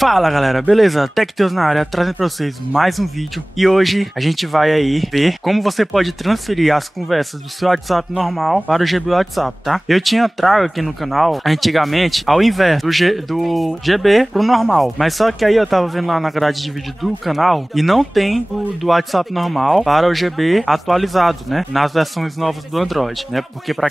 Fala galera, beleza? TecTeus na área, trazendo pra vocês mais um vídeo e hoje a gente vai aí ver como você pode transferir as conversas do seu WhatsApp normal para o GB WhatsApp, tá? Eu tinha trago aqui no canal antigamente ao inverso do, G, do GB pro normal, mas só que aí eu tava vendo lá na grade de vídeo do canal e não tem o do WhatsApp normal para o GB atualizado, né? Nas versões novas do Android, né? Porque para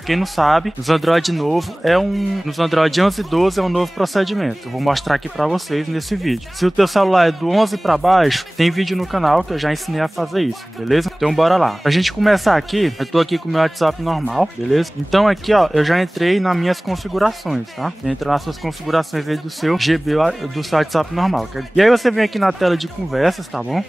quem não sabe, nos Android novo é um, nos Android 11 e 12 é um novo procedimento. Eu vou mostrar aqui para vocês nesse vídeo. Se o teu celular é do 11 para baixo, tem vídeo no canal que eu já ensinei a fazer isso, beleza? Então bora lá. Pra gente começar aqui, eu tô aqui com o meu WhatsApp normal, beleza? Então aqui, ó, eu já entrei nas minhas configurações, tá? Entra nas suas configurações aí do seu GB, do seu WhatsApp normal. E aí você vem aqui na tela de conversas, tá bom?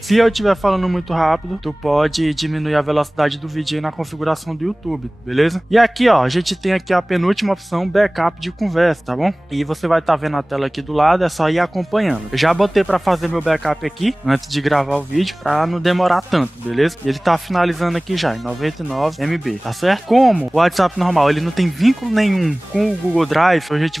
Se eu estiver falando muito rápido, tu pode diminuir a velocidade do vídeo aí na configuração do YouTube, beleza? E aqui, ó, a gente tem aqui a penúltima opção, backup de conversa, tá bom? E você vai estar tá vendo a tela aqui do lado, é só ir acompanhando acompanhando. Eu já botei para fazer meu backup aqui antes de gravar o vídeo para não demorar tanto, beleza? E ele tá finalizando aqui já em 99 MB, tá certo? Como o WhatsApp normal ele não tem vínculo nenhum com o Google Drive, a gente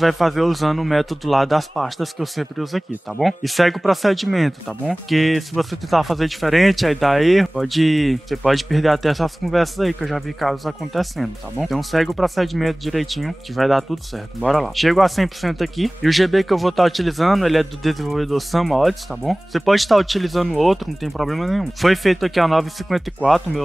vai fazer usando o método lá das pastas que eu sempre uso aqui, tá bom? E segue o procedimento, tá bom? Porque se você tentar fazer diferente, aí dá erro, pode, você pode perder até essas conversas aí que eu já vi casos acontecendo, tá bom? Então segue o procedimento direitinho que vai dar tudo certo. Bora lá. Chegou a 100% aqui e o GB que eu vou estar tá utilizando, ele é do desenvolvedor Sam Mods, tá bom? Você pode estar utilizando outro, não tem problema nenhum. Foi feito aqui a 954, meu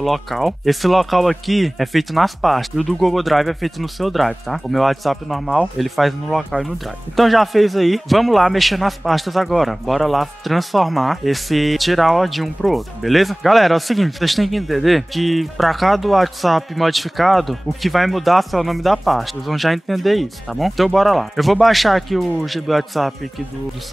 local. Esse local aqui é feito nas pastas. E o do Google Drive é feito no seu Drive, tá? O meu WhatsApp normal, ele faz no local e no Drive. Então já fez aí. Vamos lá mexer nas pastas agora. Bora lá transformar esse tirar de um pro outro, beleza? Galera, é o seguinte, vocês têm que entender que para cada WhatsApp modificado, o que vai mudar é o nome da pasta. Vocês vão já entender isso, tá bom? Então bora lá. Eu vou baixar aqui o GB WhatsApp aqui do, do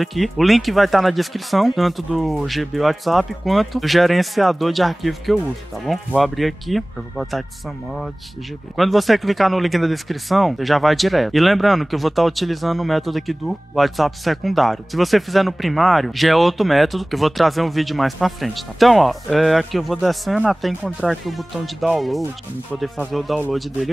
Aqui. O link vai estar tá na descrição, tanto do GB WhatsApp quanto do gerenciador de arquivo que eu uso, tá bom? Vou abrir aqui, eu vou botar aqui Samods GB. Quando você clicar no link na descrição, você já vai direto. E lembrando que eu vou estar tá utilizando o método aqui do WhatsApp secundário. Se você fizer no primário, já é outro método que eu vou trazer um vídeo mais para frente, tá? Então, ó, é, aqui eu vou descendo até encontrar aqui o botão de download, para poder fazer o download dele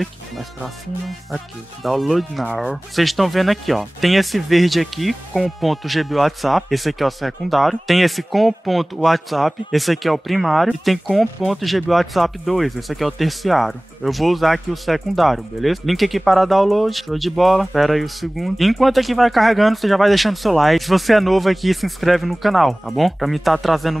aqui. Mais para cima, aqui, download now. Vocês estão vendo aqui, ó, tem esse verde aqui com o ponto GB WhatsApp, esse aqui é o secundário. Tem esse com o ponto WhatsApp, esse aqui é o primário. E tem com o ponto GB WhatsApp 2, esse aqui é o terciário. Eu vou usar aqui o secundário, beleza? Link aqui para download, show de bola. Espera aí o um segundo. Enquanto aqui vai carregando, você já vai deixando seu like. Se você é novo aqui, se inscreve no canal, tá bom? Pra mim tá trazendo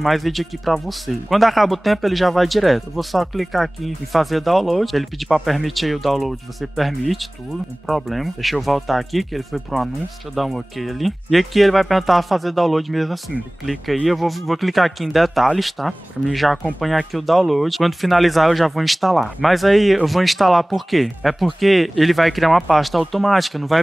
mais vídeo aqui pra você. Quando acaba o tempo, ele já vai direto. Eu vou só clicar aqui em fazer download. Ele pedir pra permitir o download, você permite tudo, não problema. Deixa eu voltar aqui, que ele foi pro anúncio. Deixa eu dar um ok ali. E aqui ele vai perguntar fazer download mesmo assim. Clica aí, eu vou, vou clicar aqui em detalhes, tá? Pra mim já acompanhar aqui o download. Quando finalizar, eu já vou instalar. Mas aí eu vou instalar por quê? É porque ele vai criar uma pasta automática, não vai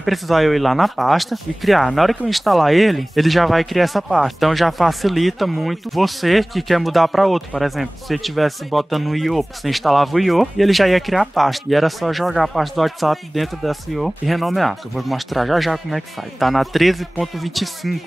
precisar eu ir lá na pasta e criar. Na hora que eu instalar ele, ele já vai criar essa pasta. Então já facilita muito você que quer mudar para outro, por exemplo. Se você tivesse botando o IO, você instalava o IO e ele já ia criar a pasta. E era só jogar a pasta do WhatsApp dentro dessa IO e renomear. Eu vou mostrar já já como é que faz. Tá na 13.25,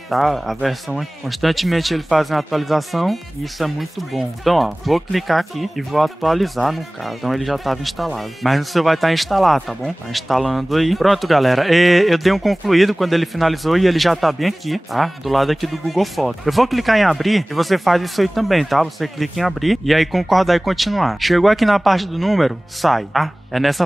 tá? A versão aqui. Constantemente ele faz uma atualização e isso é muito bom. Então, ó, vou clicar aqui e vou atualizar no caso. Então ele já estava instalado. Mas seu vai estar tá instalado, tá bom? Tá instalando aí. Pronto, galera. eu dei um concluído quando ele finalizou e ele já tá bem aqui, tá? Do lado aqui do Google Foto. Eu vou clicar em abrir e você faz isso aí também, tá? Você clica em abrir e aí concordar e continuar. Chegou aqui na parte do número, sai, tá? É nessa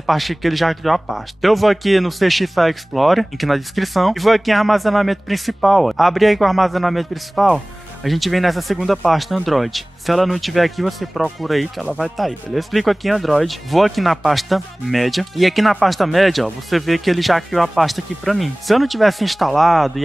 parte que ele já criou a pasta. Então eu vou aqui no CX File Explorer, link na descrição, e vou aqui em armazenamento principal. Abrir aí com o armazenamento principal, a gente vem nessa segunda pasta Android. Se ela não tiver aqui, você procura aí que ela vai estar tá aí, beleza? Clico aqui em Android, vou aqui na pasta média e aqui na pasta média, ó, você vê que ele já criou a pasta aqui para mim. Se eu não tivesse instalado e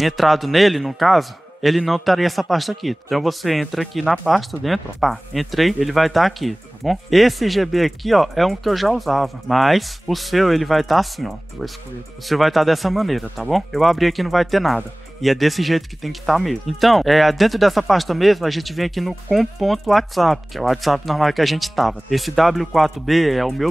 entrado nele, no caso, ele não estaria essa pasta aqui. Então você entra aqui na pasta dentro, ó, pá, entrei, ele vai estar tá aqui, tá bom? Esse GB aqui, ó, é um que eu já usava, mas o seu ele vai estar tá assim, ó. Vou escolher. O seu vai estar tá dessa maneira, tá bom? Eu abri aqui não vai ter nada. E é desse jeito que tem que estar tá mesmo. Então, é, dentro dessa pasta mesmo, a gente vem aqui no com.whatsapp, que é o WhatsApp normal que a gente tava. Esse W4B é o meu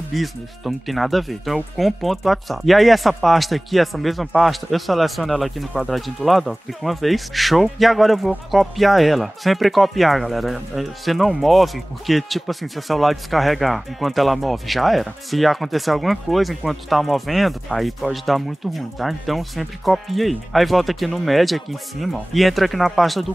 business, então não tem nada a ver. Então é o com.whatsapp. E aí essa pasta aqui, essa mesma pasta, eu seleciono ela aqui no quadradinho do lado, ó, clico uma vez, show. E agora eu vou copiar ela. Sempre copiar, galera. É, você não move, porque tipo assim, se celular descarregar enquanto ela move, já era. Se acontecer alguma coisa enquanto tá movendo, aí pode dar muito ruim, tá? Então sempre copia aí. Aí volta aqui no médio aqui em cima, ó, e entra aqui na pasta do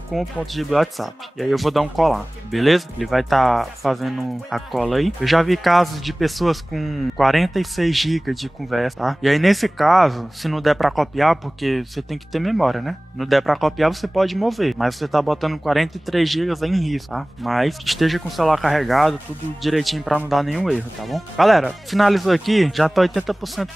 com.gb WhatsApp. E aí eu vou dar um colar, beleza? Ele vai estar tá fazendo a cola aí. Eu já vi casos de pessoas com 46 GB de conversa, tá? E aí nesse caso, se não der para copiar, porque você tem que ter memória, né? Não der para copiar, você pode mover, mas você tá botando 43 GB em risco, tá? Mas esteja com o celular carregado, tudo direitinho para não dar nenhum erro, tá bom? Galera, finalizou aqui, já tô 80%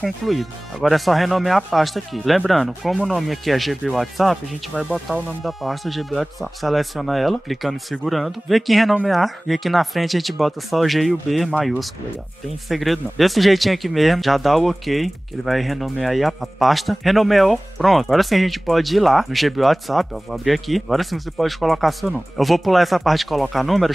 concluído. Agora é só renomear a pasta aqui. Lembrando, como o nome aqui é GB WhatsApp, a gente vai botar o nome da pasta GB WhatsApp. Seleciona ela, clicando e segurando, vem aqui em renomear e aqui na frente a gente bota só o G e o B maiúsculo aí, ó. Tem segredo não. Desse jeitinho aqui mesmo, já dá o OK, que ele vai renomear aí a, a pasta. Renomeou, pronto. Agora sim a gente pode ir lá no GB WhatsApp, ó. Vou abrir aqui. Agora sim você pode colocar seu nome. Eu vou pular essa parte de colocar número,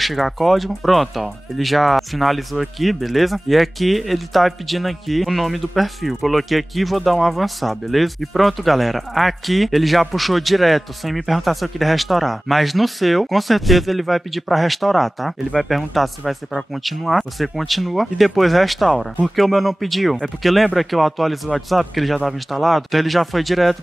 chegar código. Pronto, ó. Ele já finalizou aqui, beleza? E aqui ele tá pedindo aqui o nome do perfil. Coloquei aqui e vou dar um avançar, beleza? E pronto, galera. Aqui ele já puxou direto, sem me perguntar se eu queria restaurar. Mas no seu, com certeza ele vai pedir para restaurar, tá? Ele vai perguntar se vai ser para continuar. Você continua e depois restaura. Por que o meu não pediu? É porque lembra que eu atualizei o WhatsApp, que ele já estava instalado? Então ele já foi direto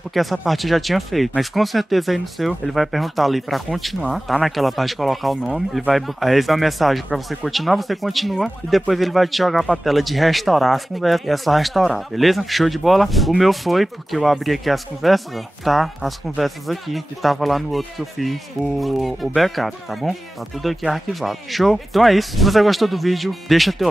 porque essa parte já tinha feito. Mas com certeza aí no seu, ele vai perguntar ali para continuar, tá? Naquela parte de colocar o nome. Ele vai aí uma mensagem para você continuar, você continua e depois ele vai te jogar para tela de restaurar as conversas e é só restaurar, beleza? Show de bola? O meu foi porque eu abri aqui as conversas, ó, tá? As conversas aqui que tava lá no outro que eu fiz o, o backup, tá bom? Tá tudo aqui arquivado. Show? Então é isso. Se você gostou do vídeo, deixa teu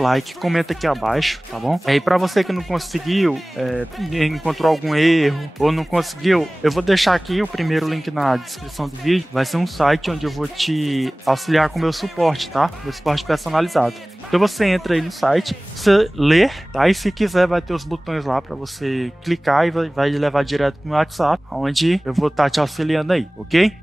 like, comenta aqui abaixo, tá bom? E para você que não conseguiu, é, encontrou algum erro ou não conseguiu, eu vou deixar aqui o primeiro link na descrição do vídeo. Vai ser um site onde eu vou te auxiliar com meu suporte, tá? Meu suporte personalizado. Então você entra aí no site, você lê, tá? E se quiser vai ter os botões lá para você clicar e vai, vai levar direto pro meu WhatsApp, onde eu vou estar tá te auxiliando aí, ok?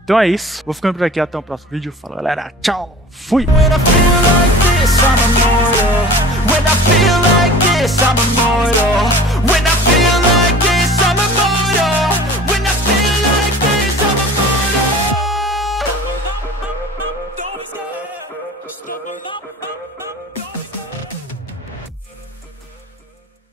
Então é isso. Vou ficando por aqui até o próximo vídeo. Fala galera, tchau, fui! Step